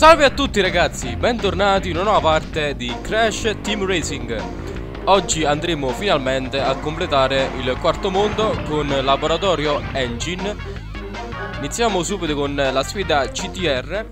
Salve a tutti ragazzi, bentornati in una nuova parte di Crash Team Racing. Oggi andremo finalmente a completare il quarto mondo con Laboratorio Engine. Iniziamo subito con la sfida CTR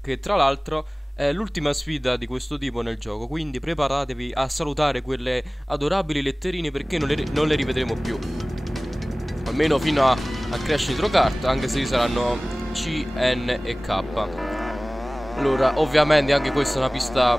Che tra l'altro è l'ultima sfida di questo tipo nel gioco. Quindi preparatevi a salutare quelle adorabili letterine perché non le, non le rivedremo più. Almeno fino a, a Crash Nitro Kart Anche se saranno C, N e K allora, ovviamente anche questa è una pista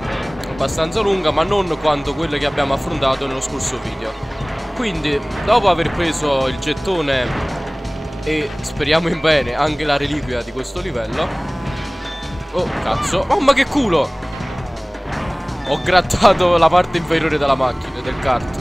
abbastanza lunga, ma non quanto quelle che abbiamo affrontato nello scorso video. Quindi, dopo aver preso il gettone e speriamo in bene anche la reliquia di questo livello. Oh, cazzo. Oh, ma che culo! Ho grattato la parte inferiore della macchina, del kart.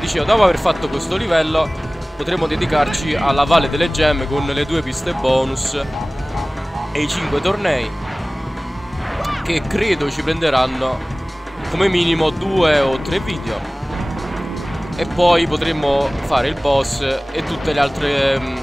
Dicevo, dopo aver fatto questo livello, potremo dedicarci alla Valle delle Gemme con le due piste bonus e i 5 tornei che credo ci prenderanno come minimo due o tre video. E poi potremmo fare il boss e tutte le altre um,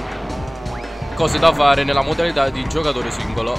cose da fare nella modalità di giocatore singolo.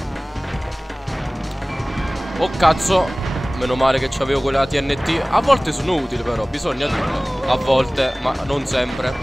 Oh cazzo. Meno male che c'avevo quella TNT a volte sono utili però bisogna dirlo. A volte ma non sempre.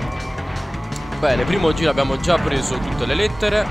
Bene primo giro abbiamo già preso tutte le lettere.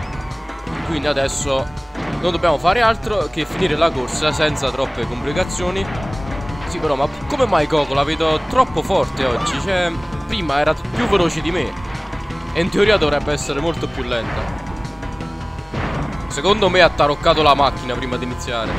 Quindi adesso non dobbiamo fare altro che finire la corsa senza troppe complicazioni. Sì però ma come mai Coco la vedo troppo forte oggi? Cioè prima era più veloce di me. E in teoria dovrebbe essere molto più lenta. Secondo me ha taroccato la macchina prima di iniziare.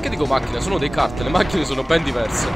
Che dico macchina? Sono dei kart, le macchine sono ben diverse.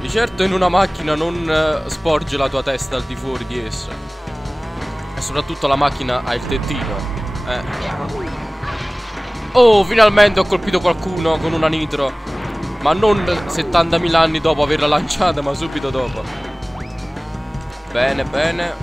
Di certo in una macchina non eh, sporge la tua testa al di fuori di essa. E soprattutto la macchina ha il tettino eh. Oh, finalmente ho colpito qualcuno con una nitro. Ma non 70.000 anni dopo averla lanciata, ma subito dopo. Bene, bene.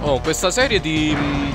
Oh, questa serie di, mm,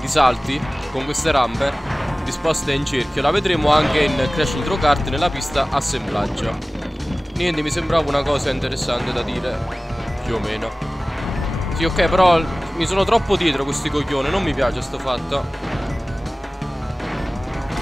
di salti con queste rampe disposte in cerchio la vedremo anche in Crash Nitro Kart nella pista assemblaggio. Niente, mi sembrava una cosa interessante da dire, più o meno. Sì, ok, però mi sono troppo dietro questi coglioni Non mi piace sto fatto.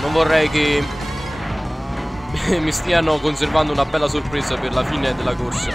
Non vorrei che Mi stiano conservando una bella sorpresa Per la fine della corsa.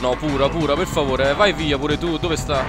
No pura pura per favore Vai via pure tu dove sta?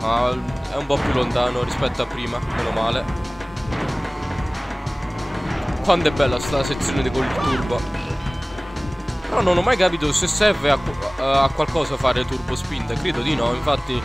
Ah, È un po' più lontano rispetto a prima Meno male. Quanto è bella sta sezione di col turbo però non ho mai capito se serve a, a, qualcosa fare turbo spinta Credo di no Infatti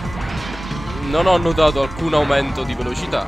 non ho notato alcun aumento di velocità.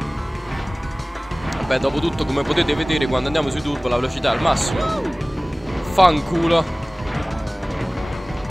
Vabbè, dopo tutto, come potete vedere, quando andiamo sui turbo la velocità è al massimo. Fanculo.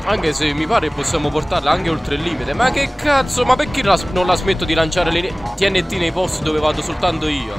Anche se mi pare possiamo portarla anche oltre il limite. Ma che cazzo, ma perché non la smetto di lanciare le TNT nei posti dove vado soltanto io?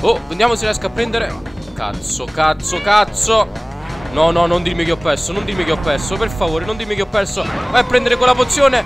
Oh, vediamo se riesco a prendere. Cazzo, cazzo, cazzo No, no, non dirmi che ho perso, non dirmi che ho perso Per favore, non dirmi che ho perso. Vai a prendere quella pozione.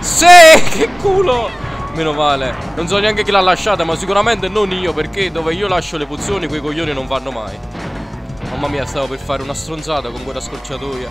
Sì, che culo. Meno male. Non so neanche chi l'ha lasciata Ma sicuramente non io Perché dove io lascio le pozioni Quei coglioni non vanno mai. Mamma mia stavo per fare una stronzata Con quella scorciatoia.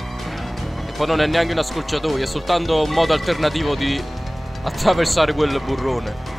E poi non è neanche una scorciatoia È soltanto un modo alternativo di Attraversare quel burrone.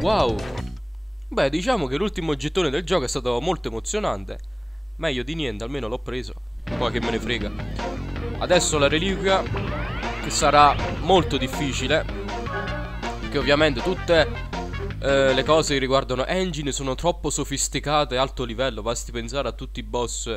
Wow Beh diciamo che l'ultimo gettone del gioco è stato molto emozionante. Meglio di niente Almeno l'ho preso. Poi che me ne frega. Adesso la reliquia che sarà molto difficile Che ovviamente tutte eh, le cose che riguardano engine sono troppo sofisticate alto livello. Basti pensare a tutti i boss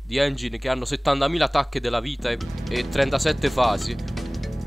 di engine che hanno 70.000 attacchi della vita e, e 37 fasi.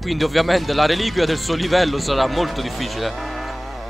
Quindi ovviamente la reliquia del suo livello sarà molto difficile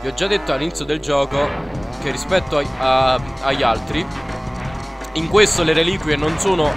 Vi ho già detto all'inizio del gioco che rispetto a, a, agli altri In questo le reliquie non sono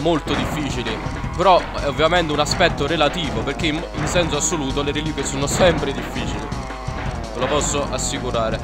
molto difficili però è ovviamente un aspetto relativo Perché in, in senso assoluto le reliquie sono sempre difficili Ve lo posso assicurare.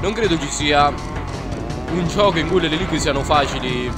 Non credo ci sia un gioco in cui le reliquie siano facili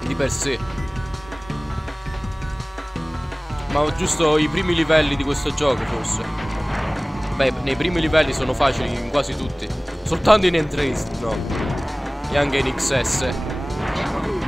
di per sé. Ma giusto i primi livelli di questo gioco forse Beh, nei primi livelli sono facili in quasi tutti Soltanto in Entraced, no E anche in XS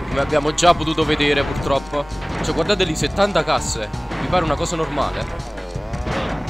Come abbiamo già potuto vedere purtroppo Cioè guardate lì 70 casse Mi pare una cosa normale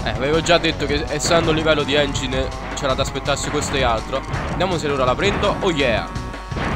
Eh, avevo già detto che essendo il livello di engine c'era da aspettarsi questo e altro. Vediamo se ora la prendo. Oh yeah!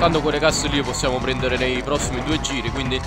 Tanto quelle casse lì possiamo prendere nei prossimi due giri, quindi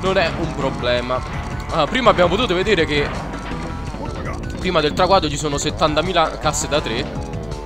non è un problema. Ah, prima abbiamo potuto vedere che prima del traguardo ci sono 70.000 casse da 3.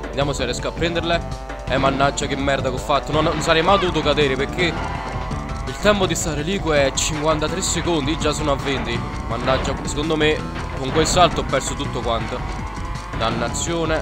Vediamo se riesco a prenderle. Eh mannaggia che merda che ho fatto. Non, non sarei mai dovuto cadere perché Il tempo di stare lì è 53 secondi Già sono a 20 Mannaggia secondo me con quel salto ho perso tutto quanto. Dannazione.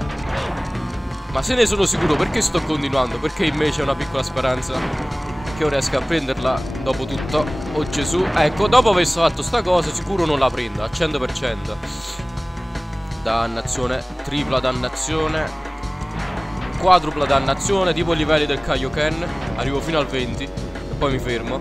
Ma se ne sono sicuro perché sto continuando? Perché in me una piccola speranza Che io riesca a prenderla dopo tutto. Oh Gesù. Ecco dopo aver fatto sta cosa sicuro non la prendo Al 100% Dannazione Tripla dannazione quadrupla dannazione tipo i livelli del Kaioken Arrivo fino al 20 e poi mi fermo.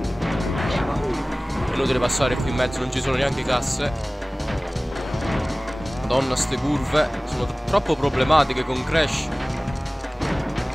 Inutile passare qui in mezzo, non ci sono neanche casse. Madonna ste curve Sono troppo problematiche con Crash.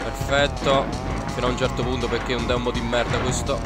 Perfetto Fino a un certo punto perché è un demo di merda questo.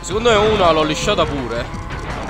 Secondo me una l'ho lisciata pure.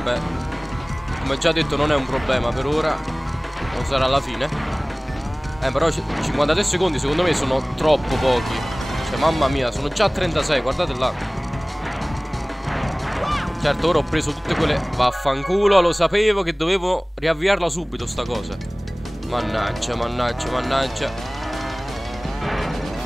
Beh Come già detto non è un problema per ora Sarà alla fine. Eh però 53 secondi secondo me sono troppo pochi. Cioè mamma mia sono già a 36 guardate là. Certo ora ho preso tutte quelle Vaffanculo lo sapevo che dovevo riavviarla subito sta cosa. Mannaggia mannaggia mannaggia.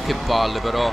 Che palle però.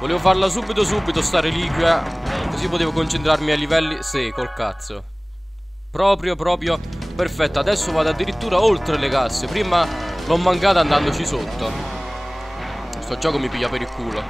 Volevo farla subito subito sta reliquia. Così potevo concentrarmi ai livelli. 6 col cazzo. Proprio proprio Perfetto, adesso vado addirittura oltre le casse Prima l'ho mancata andandoci sotto Sto gioco mi piglia per il culo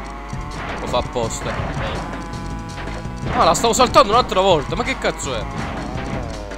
Lo fa apposta Ah, la stavo saltando un'altra volta Ma che cazzo è?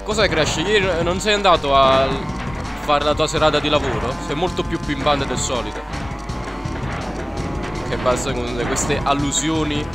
Cos'è Crash? Ieri non sei andato a fare la tua serata di lavoro? Sei molto più pimpante del solito Che basta con queste allusioni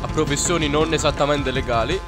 a professioni non esattamente legali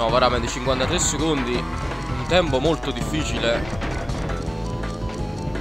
No, veramente 53 secondi Un tempo molto difficile.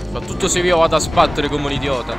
Soprattutto se io vado a sbattere come un idiota.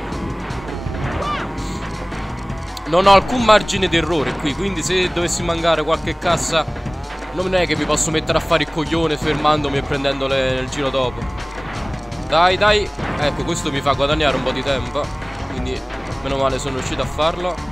Non ho alcun margine d'errore qui Quindi se dovessi mancare qualche cassa Non è che mi posso mettere a fare il coglione Fermandomi e prendendole nel giro dopo. Dai dai. Ecco questo mi fa guadagnare un po' di tempo Quindi meno male sono riuscito a farlo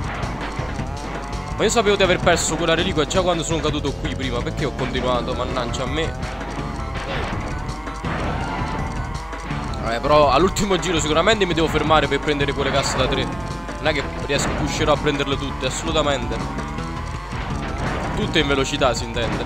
ma io sapevo di aver perso quella reliquia già quando sono caduto qui prima. Perché ho continuato, mannaggia a me. Eh però all'ultimo giro sicuramente mi devo fermare per prendere quelle casse da 3 Non è che riesco, riuscirò a prenderle tutte, assolutamente. Tutte in velocità si intende.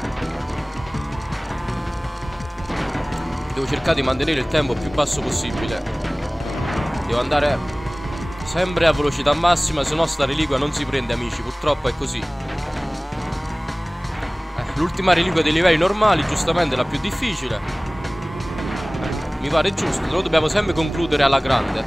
Devo cercare di mantenere il tempo più basso possibile. Devo andare Sempre a velocità massima, se no sta reliquia non si prende amici, purtroppo è così. Eh, L'ultima reliquia dei livelli normali, giustamente la più difficile. Eh, mi pare giusto, lo dobbiamo sempre concludere alla grande.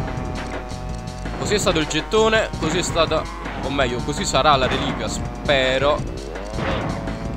Così è stato il gettone, così è stata... O meglio, così sarà la reliquia, spero.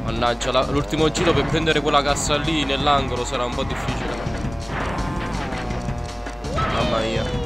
Mannaggia, l'ultimo giro per prendere quella cassa lì nell'angolo sarà un po' difficile. Mamma mia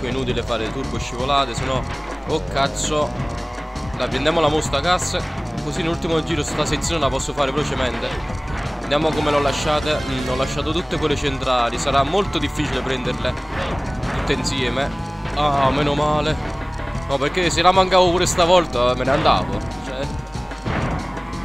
comunque è inutile fare turbo scivolate se no oh cazzo dai prendiamo la mosta cassa così nell'ultimo giro sta sezione la posso fare velocemente. Vediamo come l'ho lasciata mm, ho lasciato tutte quelle centrali sarà molto difficile prenderle tutte insieme. Ah meno male. No perché se la mancavo pure stavolta me ne andavo cioè.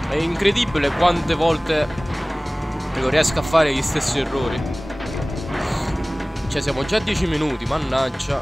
È incredibile quante volte riesco a fare gli stessi errori cioè siamo già a 10 minuti, mannaggia.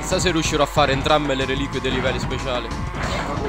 Chissà se riuscirò a fare entrambe le reliquie dei livelli speciali.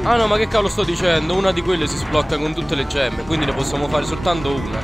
Ah no, ma che cavolo sto dicendo? Una di quelle si sblocca con tutte le gemme Quindi ne possiamo fare soltanto una.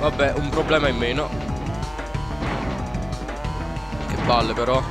Vabbè, un problema in meno. Che palle però.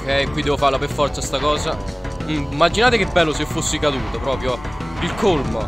Ok, qui devo farla per forza sta cosa. Mm, Immaginate che bello se fossi caduto Proprio. Il colmo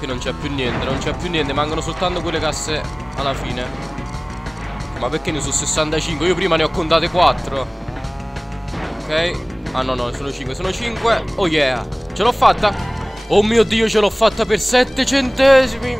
Qui non c'è più niente, non c'è più niente Mancano soltanto quelle casse alla fine. Ma perché ne sono 65? Io prima ne ho contate 4 Ok? Ah no no, sono 5, sono 5 Oh yeah. Ce l'ho fatta? Oh mio dio, ce l'ho fatta per 7 centesimi.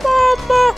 Mamma.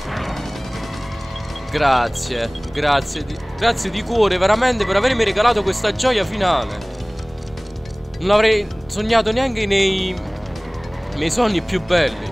Grazie, grazie di, grazie di cuore veramente per avermi regalato questa gioia finale. Non l'avrei sognato neanche nei miei sogni più belli.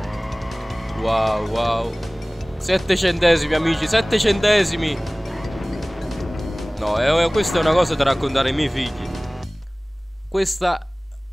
Wow, wow. Sette centesimi, amici, sette centesimi. No, eh, questa è una cosa da raccontare ai miei figli. Questa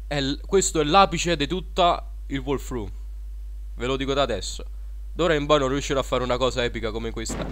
è questo è l'apice di tutta il walkthrough. Ve lo dico da adesso. D'ora in poi non riuscirò a fare una cosa epica come questa.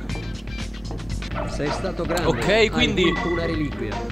Sei stato grande. Ok, quindi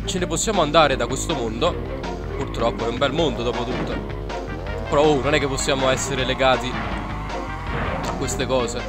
ce ne possiamo andare da questo mondo. Purtroppo è un bel mondo dopo tutto. Però oh, non è che possiamo essere legati a queste cose.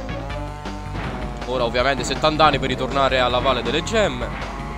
Ora ovviamente 70 anni per ritornare alla Valle delle Gemme,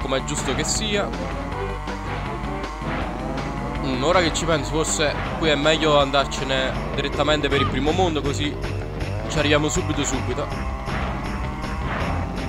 come è giusto che sia. Mm, ora che ci penso forse qui è meglio andarcene direttamente per il primo mondo così ci arriviamo subito subito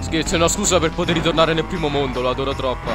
Scherzo, è una scusa per poter ritornare nel primo mondo, lo adoro troppo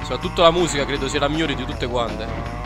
Soprattutto la musica credo sia la migliore di tutte quante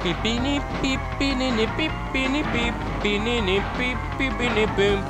Pipini pipini pipini pipini pipini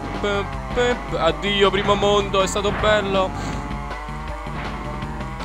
Addio primo mondo, è stato bello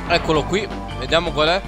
Eccolo qui, vediamo qual è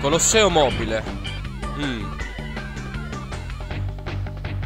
Colosseo mobile mm.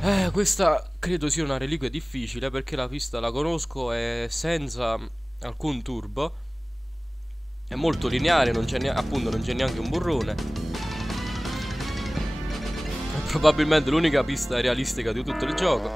Eh, questa credo sia una reliquia difficile perché la pista la conosco e senza alcun turbo. È molto lineare, non appunto non c'è neanche un burrone. Probabilmente l'unica pista realistica di tutto il gioco.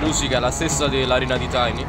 Musica la stessa dell'arena di Tiny.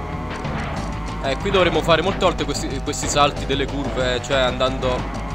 Eh, qui dovremo fare molte volte questi, questi salti delle curve, cioè andando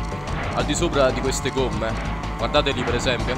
al di sopra di queste gomme Guardateli per esempio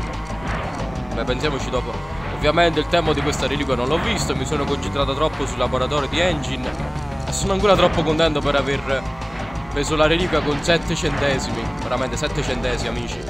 Beh pensiamoci dopo Ovviamente il tempo di questa reliquia non l'ho visto Mi sono concentrato troppo sul laboratorio di engine E sono ancora troppo contento per aver preso la reliquia con 7 centesimi. Veramente 7 centesimi amici.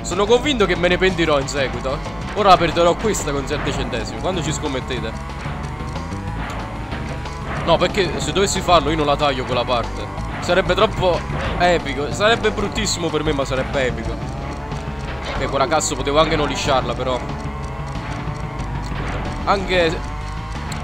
Sono convinto che me ne pentirò in seguito. Ora perderò questa con 7 centesimi Quando ci scommettete? No perché se dovessi farlo io non la taglio quella parte. Sarebbe troppo epico. Sarebbe bruttissimo per me ma sarebbe epico. Ok quella cazzo potevo anche non lisciarla però. Anche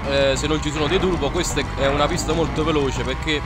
eh, se non ci sono dei turbo Questa è una pista molto veloce perché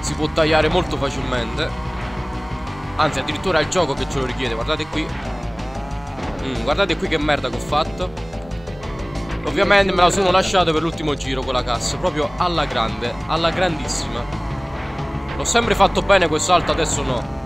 Si può tagliare molto facilmente. Anzi addirittura è il gioco che ce lo richiede Guardate qui. Mm, Guardate qui che merda che ho fatto. Ovviamente me la sono lasciata per l'ultimo giro quella cassa Proprio alla grande Alla grandissima. L'ho sempre fatto bene questo salto, adesso no.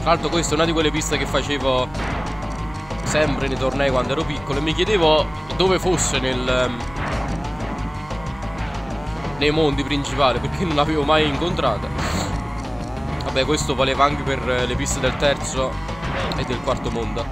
Tra l'altro questa è una di quelle piste che facevo sempre nei tornei quando ero piccolo e mi chiedevo dove fosse nel... Nei mondi principali perché non l'avevo mai incontrata. Vabbè questo valeva anche per le piste del terzo e del quarto mondo.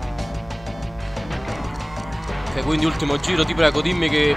Ok quindi ultimo giro ti prego dimmi che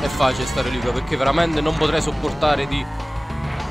è facile sta reliquia perché veramente non potrei sopportare di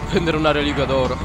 prendere una reliquia d'oro.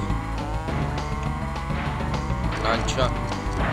Lancia.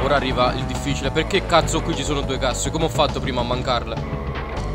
Ora arriva il difficile. Perché cazzo qui ci sono due casse? Come ho fatto prima a mancarle?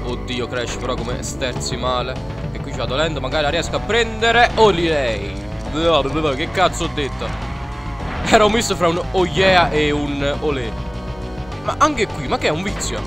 Oddio, Crash, però come sterzi male. E qui ci vado lento, magari riesco a prendere. Olirei. Che cazzo ho detto? Era un misto fra un oh yeah e un olè. Ma anche qui, ma che è un vizio?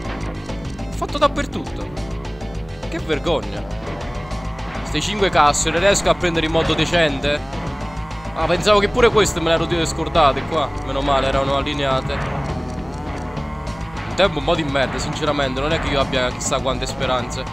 Fatto dappertutto. Che vergogna. Queste 5 casse le riesco a prendere in modo decente? Ah, pensavo che pure queste me le ero scordate qua. Meno male, erano allineate. Un tempo un po' di merda, sinceramente. Non è che io abbia chissà quante speranze.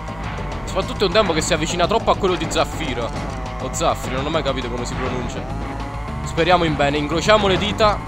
Soprattutto è un tempo che si avvicina troppo a quello di Zaffiro. O Zaffiro, non ho mai capito come si pronuncia. Speriamo in bene. Incrociamo le dita.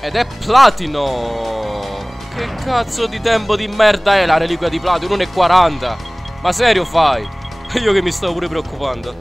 Ed è platino. Che cazzo di tempo di merda è la reliquia di Platino? 1,40 Ma serio fai? Io che mi stavo pure preoccupando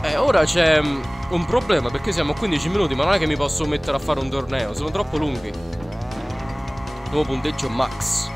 Eh, ora c'è um, un problema Perché siamo a 15 minuti Ma non è che mi posso mettere a fare un torneo Sono troppo lunghi Nuovo punteggio max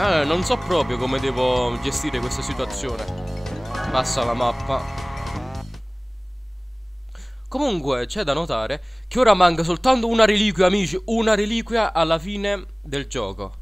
Eh, non so proprio come devo gestire questa situazione. Passa la mappa. Comunque c'è da notare che ora manca soltanto una reliquia amici. Una reliquia alla fine del gioco.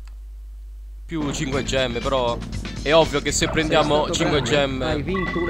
Più 5 gemme però È ovvio che se prendiamo 5 gemme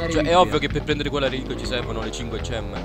Cioè è ovvio che per prendere quella reliquia ci servono le 5 gemme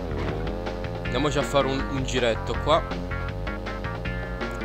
Andiamoci a fare un, un giretto qua.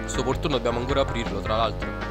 Questo portone dobbiamo ancora aprirlo tra l'altro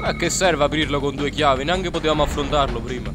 Ma che serve aprirlo con due chiavi? Neanche potevamo affrontarlo prima.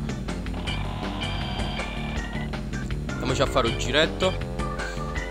Andiamoci a fare un giretto.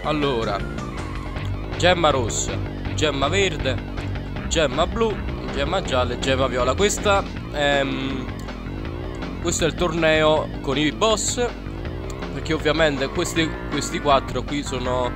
Allora, gemma rossa, gemma verde, gemma blu, gemma gialla e gemma viola. Questa è, mm, questo è il torneo con i boss. Perché ovviamente questi, questi quattro qui sono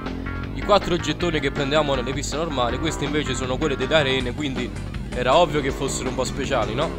i quattro gettoni che prendiamo nelle piste normali. Questi invece sono quelli delle arene, quindi era ovvio che fossero un po' speciali, no?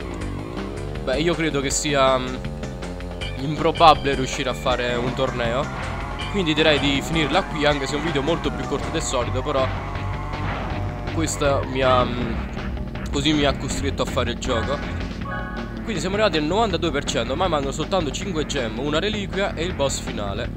Beh, io credo che sia mm, improbabile riuscire a fare un torneo. Quindi direi di finirla qui, anche se è un video molto più corto del solito, però questa mi ha... Mm, così mi ha costretto a fare il gioco. Quindi siamo arrivati al 92%, ma mancano soltanto 5 gem, una reliquia e il boss finale.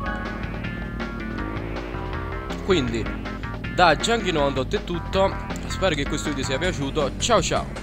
Quindi, da Junkie98 è tutto, spero che questo video sia piaciuto, ciao ciao!